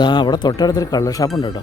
ഇതാ അവിടെ തൊട്ടടുത്തൊരു കള്ള് ഷാപ്പുണ്ട് കേട്ടോ.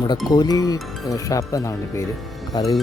മുടക്കോലി ഷാപ്പ് എന്നാണ് പേര്. കറി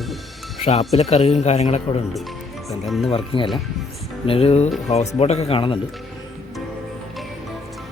ഷാപ്പിലെ കറിയും കാര്യങ്ങളൊക്കെ അവിടെ ഉണ്ട്. എന്റെ എന്താ വർക്കിംഗ് അല്ല. പിന്നെ ഒരു ഹൗസ് ബോട്ടൊക്കെ കാണുന്നുണ്ട്.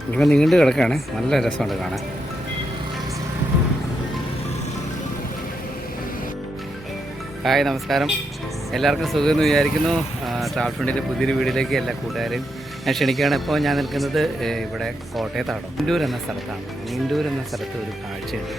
ഇങ്ങനെ നീണ്ടു കിടക്കുകയാണ്. നല്ല രസമുണ്ട് കാണാൻ. ഹായ് നമസ്കാരം. എല്ലാവർക്കും സുഖമെന്ന് വിചാരിക്കുന്നു. ട്രാവൽ പുതിയൊരു വീഡിയോയിലേക്ക് എല്ലാ കൂട്ടുകാരെയും ക്ഷണിക്കുകയാണ്. ഇപ്പോൾ ഞാൻ നിൽക്കുന്നത് ഇവിടെ കോട്ടയത്താണ് നീണ്ടൂർ എന്ന സ്ഥലത്താണ്. നീണ്ടൂർ എന്ന സ്ഥലത്ത് ഒരു കാഴ്ചയുണ്ട്.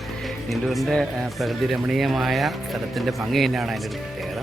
നീണ്ടൂരിന്റെ പ്രകൃതി രമണീയമായ സ്ഥലത്തിന്റെ ഭംഗി തന്നെയാണ് അതിന്റെ ഒരു പ്രത്യേകത.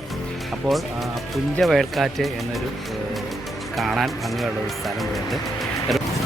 അപ്പോൾ പുഞ്ച വയൽക്കാറ്റ് എന്നൊരു കാണാൻ ഭംഗിയുള്ള ഒരു സ്ഥലം ഉണ്ട്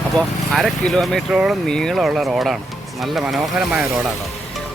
അപ്പോൾ അര കിലോമീറ്ററോളം നീളമുള്ള റോഡാണ്. നല്ല മനോഹരമായ റോഡാണ്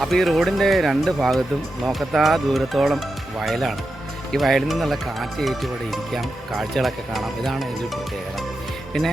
അപ്പോൾ ഈ റോഡിന്റെ രണ്ട് ഭാഗത്തും നോക്കത്താ ദൂരത്തോളം വയലാണ്. ഈ വയലിൽ നിന്നുള്ള കാറ്റ് ഇവിടെ ഇരിക്കാം. കാഴ്ചകളൊക്കെ കാണാം. ഇതാണ് ഇതിൽ പ്രത്യേകത. പിന്നെ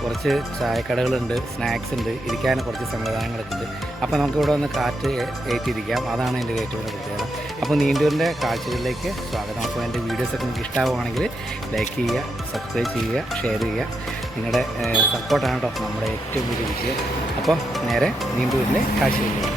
കുറച്ച് ചായക്കടകളുണ്ട് സ്നാക്സ് ഉണ്ട് ഇരിക്കാൻ കുറച്ച് സംവിധാനങ്ങളൊക്കെ ഉണ്ട്. അപ്പോൾ നമുക്ക് ഇവിടെ വന്ന് കാറ്റ് ഏറ്റിരിക്കാം. അതാണ് എന്റെ ഏറ്റവും വലിയ പ്രത്യേകത. അപ്പോൾ നീണ്ടൂരിന്റെ കാഴ്ചകളിലേക്ക് സ്വാഗതം. അപ്പോൾ എന്റെ വീഡിയോസൊക്കെ നിങ്ങൾക്ക് ഇഷ്ടമാവുകയാണെങ്കിൽ ലൈക്ക് ചെയ്യുക സബ്സ്ക്രൈബ് ചെയ്യുക ഷെയർ ചെയ്യുക. നിങ്ങളുടെ സപ്പോർട്ടാണ് കേട്ടോ നമ്മുടെ ഏറ്റവും വലിയ വിജയം. അപ്പോൾ നേരെ നീണ്ടൂരിന്റെ കാഴ്ചയിലേക്ക്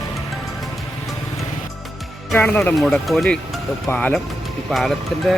കാണുന്നവിടെ മുടക്കോലി പാലം. ഈ പാലത്തിന്റെ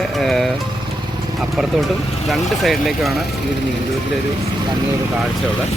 അപ്പുറത്തോട്ടും രണ്ട് സൈഡിലേക്കുമാണ് ഈ ഒരു നീന്തൂരിന്റെ ഒരു ഭംഗിയൊരു കാഴ്ച ഇവിടെ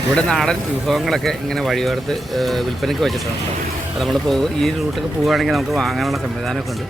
ഇവിടെ നാടൻ വിഭവങ്ങളൊക്കെ ഇങ്ങനെ വഴിയോരത്ത് ഏഹ്, വിൽപ്പനയ്ക്ക് വെച്ചിട്ടുണ്ട്. അപ്പോൾ നമ്മൾ പോകും ഈ റൂട്ടൊക്കെ പോവുകയാണെങ്കിൽ നമുക്ക് വാങ്ങാനുള്ള സംവിധാനമൊക്കെ ഉണ്ട്.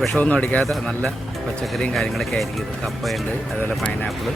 വിഷമൊന്നും അടിക്കാത്ത നല്ല പച്ചക്കറിയും കാര്യങ്ങളൊക്കെ ആയിരിക്കും ഇത്. കപ്പയുണ്ട് അതുപോലെ പൈനാപ്പിൾ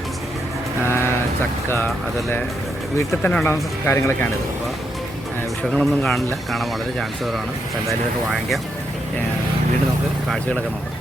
ചക്ക അതുപോലെ വീട്ടിൽ തന്നെ ഉണ്ടാകുന്ന കാര്യങ്ങളൊക്കെയാണ് ഇത്. അപ്പോൾ വിഷങ്ങളൊന്നും കാണില്ല. കാണാൻ വളരെ ചാൻസ് കുറവാണ്. എന്തായാലും ഇതൊക്കെ വാങ്ങിക്കാം. വീട് നമുക്ക് കാഴ്ചകളൊക്കെ നോക്കാം.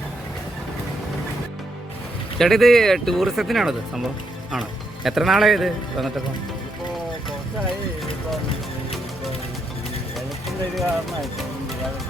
ചേട്ടാ ഇത് ടൂറിസത്തിനാണത് സംഭവം? ആണോ? എത്ര നാളായി ഇത് വന്നിട്ടപ്പോൾ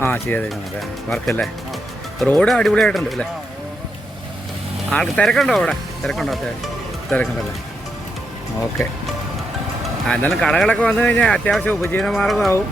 ആ ചെയ്യാതിരിക്കുന്നത് വർക്കല്ലേ റോഡ് അടിപൊളിയായിട്ടുണ്ട് അല്ലേ? ആൾക്ക് തിരക്കുണ്ടോ അവിടെ? തിരക്കുണ്ടോ? തിരക്കുണ്ടല്ലേ? ഓക്കെ. ആ എന്നാലും കടകളൊക്കെ വന്നു കഴിഞ്ഞാൽ അത്യാവശ്യം ഉപജീവന മാർഗമാവും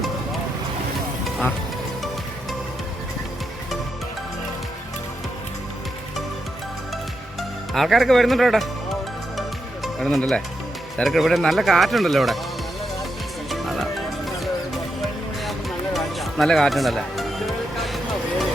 ആ. ആൾക്കാരൊക്കെ വരുന്നുണ്ടോ ഇവിടെ വരുന്നുണ്ടല്ലേ? തിരക്ക് ഇവിടെ നല്ല കാറ്റുണ്ടല്ലോ ഇവിടെ അതാ. നല്ല കാറ്റുണ്ടല്ലേ?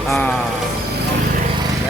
ആ.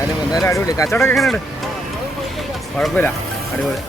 എന്തായാലും എന്തായാലും അടിപൊളി. കച്ചവടമൊക്കെ എങ്ങനെയുണ്ട്? കുഴപ്പമില്ല. അടിപൊളി.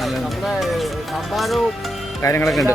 നല്ല കാര്യങ്ങളൊക്കെ ഉണ്ട്.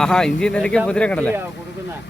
ആഹാ ഇഞ്ചി നെല്ലിക്ക ഉണ്ടല്ലേ? കൊടുക്കുന്നത്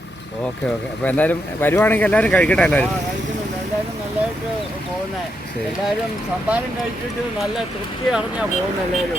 ഓക്കെ ഓക്കെ. അപ്പോൾ എന്തായാലും വരുവാണെങ്കിൽ എല്ലാവരും കഴിക്കട്ടെ എല്ലാവരും?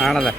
ആണല്ലേ?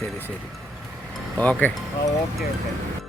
ശരി ശരി. ഓക്കെ. Okay okay.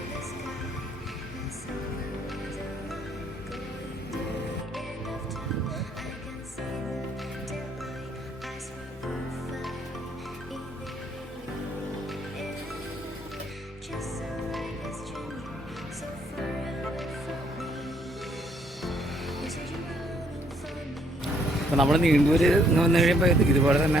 അപ്പോൾ നമ്മൾ നീണ്ടൂർ എന്ന് വന്നു കഴിയുമ്പോൾ ഇത് ഇതുപോലെ തന്നെ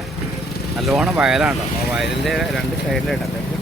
നല്ലോണം വയലാണ് അപ്പോൾ വയലിന്റെ രണ്ട് സൈഡിലായിട്ട് അതായത്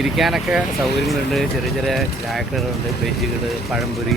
ഇരിക്കാനൊക്കെ സൗകര്യങ്ങളുണ്ട്. ചെറിയ ചെറിയ ചായക്കടകളുണ്ട് ബെഞ്ചുകൾ പഴംപൊരി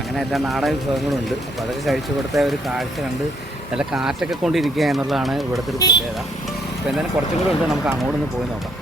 അങ്ങനെ എല്ലാ നാടൻ വിഭവങ്ങളുണ്ട്. അപ്പോൾ അതൊക്കെ കഴിച്ചു കൊടുത്ത ഒരു കാഴ്ച കണ്ട് നല്ല കാറ്റൊക്കെ കൊണ്ടിരിക്കുക എന്നുള്ളതാണ് ഇവിടുത്തെ ഒരു പ്രത്യേകത. അപ്പോൾ എന്തായാലും കുറച്ചും കൂടെ ഉണ്ട്. നമുക്ക് അങ്ങോട്ടൊന്ന് പോയി നോക്കാം.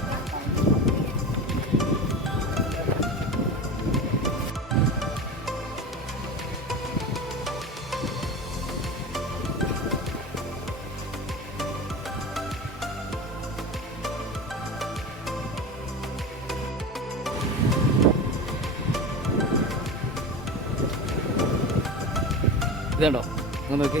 ഇതുണ്ടോ? നിങ്ങൾ നോക്കി.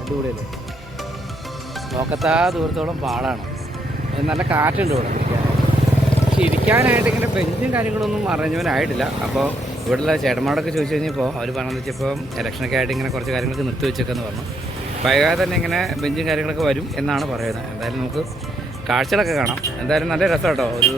അടിപൊളിയല്ലേ? നോക്കത്താ ദൂരത്തോളം പാടാണ്. നല്ല കാറ്റുണ്ട് ഇവിടെ. പക്ഷെ ഇരിക്കാനായിട്ട് ഇങ്ങനെ ബെഞ്ചും കാര്യങ്ങളൊന്നും അറേഞ്ച്മെന്റ് അപ്പോൾ ഇവിടെയുള്ള ചേട്ടന്മാരോടൊക്കെ ചോദിച്ചു കഴിഞ്ഞപ്പോൾ അവർ പറഞ്ഞു വെച്ചപ്പോൾ ഇലക്ഷനൊക്കെ ആയിട്ട് ഇങ്ങനെ കുറച്ച് കാര്യങ്ങളൊക്കെ നിർത്തി വെച്ചേക്കെന്ന് പറഞ്ഞു. വൈകാതെ തന്നെ ഇങ്ങനെ ബെഞ്ചും കാര്യങ്ങളൊക്കെ വരും എന്നാണ് പറയുന്നത്. എന്തായാലും നമുക്ക് കാഴ്ചകളൊക്കെ കാണാം. എന്തായാലും നല്ല രസം കേട്ടോ ഒരു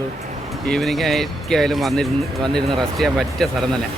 ഈവനിങ് ആയിരിക്കായാലും വന്നിരുന്ന് വന്നിരുന്ന് റെസ്റ്റ് ചെയ്യാൻ പറ്റിയ സ്ഥലം തന്നെ.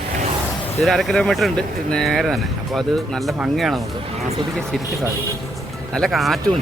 ഇതൊരു അര കിലോമീറ്റർ ഉണ്ട്. നേരെ തന്നെ. അപ്പോൾ അത് നല്ല ഭംഗിയാണ് നമുക്ക്. ആസ്വദിക്കാൻ ശരിക്കും സാധിക്കും. നല്ല കാറ്റും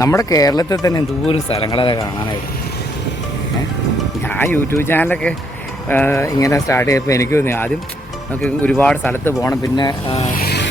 നമ്മുടെ കേരളത്തിൽ തന്നെ എന്തോരം സ്ഥലങ്ങളൊക്കെ കാണാനായിട്ട്. ഞാൻ യൂട്യൂബ് ചാനലൊക്കെ ഇങ്ങനെ സ്റ്റാർട്ട് ചെയ്തപ്പോൾ എനിക്ക് തോന്നി ആദ്യം നമുക്ക് ഒരുപാട് സ്ഥലത്ത് പോകണം. പിന്നെ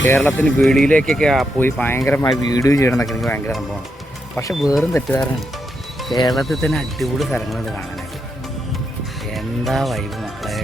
കേരളത്തിന് വെളിയിലേക്കൊക്കെ പോയി ഭയങ്കരമായി വീഡിയോ ചെയ്യണം എന്നൊക്കെ എനിക്ക് ഭയങ്കര സംഭവമാണ്. പക്ഷെ വേറും തെറ്റുകാരാണ് കേരളത്തിൽ തന്നെ അടിപൊളി സ്ഥലങ്ങളുണ്ട് കാണാനായിട്ട്. എന്താ വൈബ് മക്കളെ?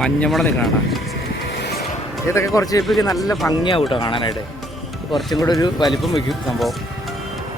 മഞ്ഞമട നിൽക്കണം ഇതൊക്കെ കുറച്ച് കഴിയുമ്പോൾ നല്ല ഭംഗിയാവും കേട്ടോ കാണാനായിട്ട്. കുറച്ചും കൂടെ ഒരു വലിപ്പം വയ്ക്കും സംഭവം.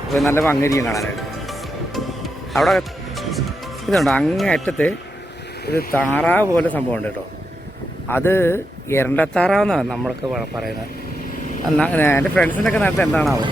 അപ്പോൾ നല്ല ഭംഗിയിരിക്കും കാണാനായിട്ട്. അവിടെ ഇതുണ്ട് അങ്ങേ അറ്റത്ത് ഒരു താറാവ് പോലെ സംഭവം ഉണ്ട് കേട്ടോ. അത് എരണ്ടത്താറാവെന്നാണ് നമ്മളൊക്കെ പറയുന്നത്. എന്നാ എന്റെ ഫ്രണ്ട്സിനൊക്കെ നേരത്തെ എന്താണാവോ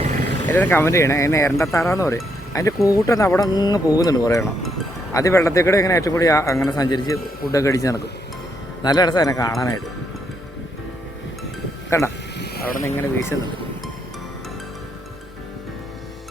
എല്ലാവരും കമന്റ് ചെയ്യണേ എന്നെ എരണ്ടത്താറാന്ന് പറയും. അതിന്റെ കൂട്ടം അവിടെ അങ്ങ് പോകുന്നുണ്ട് കുറേ അത് വെള്ളത്തിൽ കൂടെ ഇങ്ങനെ ഏറ്റവും കൂടി അങ്ങനെ സഞ്ചരിച്ച് ഫുഡൊക്കെ അടിച്ച് നടക്കും. നല്ല രസം എന്നെ കാണാനായിട്ട്. കണ്ട? അവിടെ നിന്ന് ഇങ്ങനെ വീശുന്നുണ്ട്. ഇത്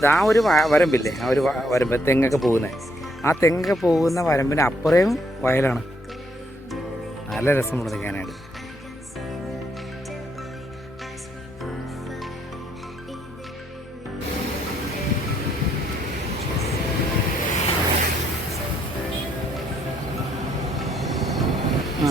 ആ ഒരു വരമ്പില്ലേ? ആ ഒരു വരമ്പ് തെങ്ങൊക്കെ പോകുന്നത് ആ തെങ്ങൊക്കെ പോകുന്ന വരമ്പിന് അപ്പുറയും വയലാണ്. നല്ല രസമുണ്ട് നിൽക്കാനായിട്ട്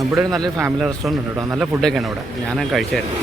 ഇവിടെ ഒരു നല്ലൊരു ഫാമിലി റെസ്റ്റോറന്റ് ഉണ്ട് കേട്ടോ. നല്ല ഫുഡൊക്കെയാണ് ഇവിടെ. ഞാൻ കഴിച്ചായിരുന്നു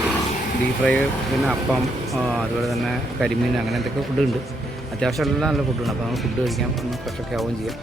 ബീഫ് ഫ്രൈ പിന്നെ അപ്പം അതുപോലെ തന്നെ കരിമീൻ അങ്ങനെ എന്തൊക്കെ ഫുഡ് ഉണ്ട്. അത്യാവശ്യം എല്ലാം നല്ല ഫുഡുണ്ട് അപ്പോൾ നമുക്ക് ഫുഡ് കഴിക്കാം ഒന്ന് ഫ്രഷൊക്കെ ആവുകയും ചെയ്യാം.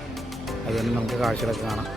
അതുകൊണ്ട് നമുക്ക് കാഴ്ചകളൊക്കെ കാണാം.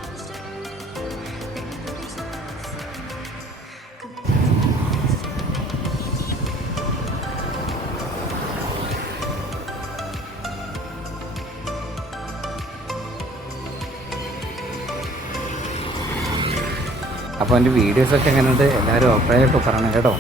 അപ്പോൾ എന്റെ വീഡിയോസൊക്കെ എങ്ങനെയുണ്ട്? എല്ലാവരും അഭിപ്രായമായിട്ട് പറയണം കേട്ടോ.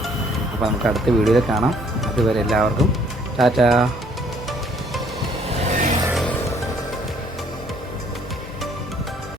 അപ്പോൾ നമുക്ക് അടുത്ത വീഡിയോയിൽ കാണാം. അതുവരെ എല്ലാവർക്കും ടാറ്റാ.